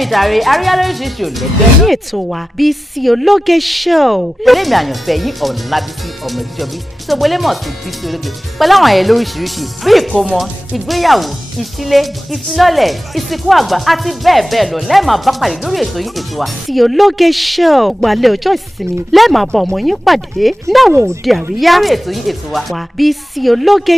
ni jàre àríyá lóríṣiríṣi ò lẹ́gbẹ́. ní ètò wa Bísí Ológe show Lémi àyànfẹ́ yín Ọ̀làbísí ọmọ ìjọbí tó gbélé mọ̀ sí Bísí Ológe pẹ̀lú àwọn ayẹyẹ lóríṣiríṣi bí ìkómọ ìgbéyàwó ìṣílé ìfilọ́lẹ̀ ìsìnkú àgbà àti bẹ́ẹ̀ bẹ́ẹ̀ lọ lẹ́ẹ̀ma bá pàdé lórí ètò yín ètò wa. Bísí Ológe show gbalẹ̀ ọjọ́ ìsinmi lẹ́ẹ̀máa bá ọmọ yín pàdé náwọn òde àríyá lórí ètò yín ètò wa. wa Bísí Ológe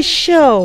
show.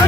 So,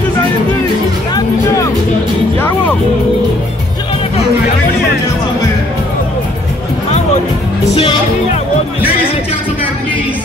ladies and gentlemen, please,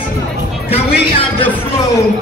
can we have the floor?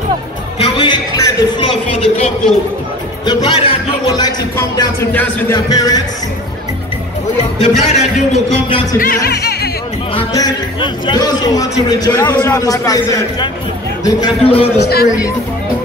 Can we clear the floor for the couple? The bride and groom would like to come down to dance with their parents. The bride and groom will come down to dance. And then those who want to rejoice, those who want to there, they can do all the screaming.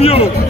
Right.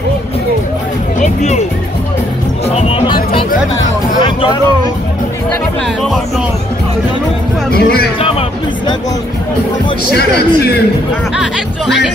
Shout out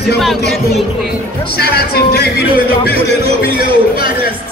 to Couple. Shout out to Davido in the baddest.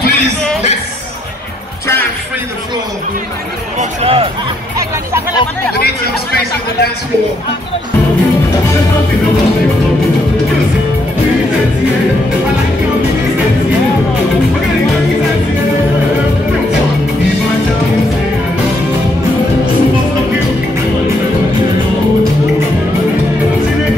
Please, the floor. We need some space the dance floor.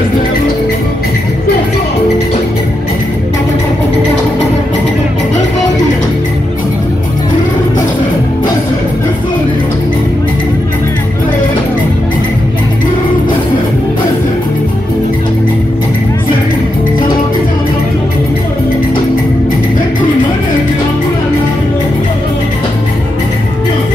There's never